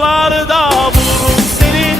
Yollarda bulurum seni.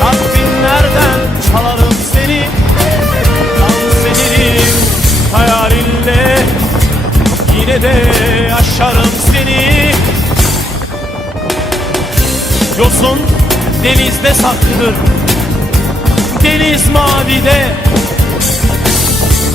Takvimlerden çalarım seni. Dans ederim hayalinle Yine de yaşarım seni. Yosun denizde saklıdır Deniz mavide.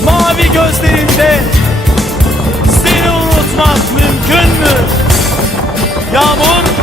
Mavi gözlerinde. Seni unutmak mümkün mü? Yağmur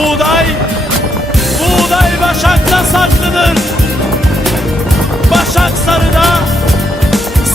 Buğday, buğday başakta saklıdır. Başak sarıda,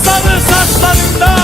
sarı saçlarında.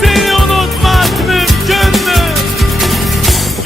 Seni unutmak mümkün mü?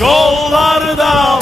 Yollarda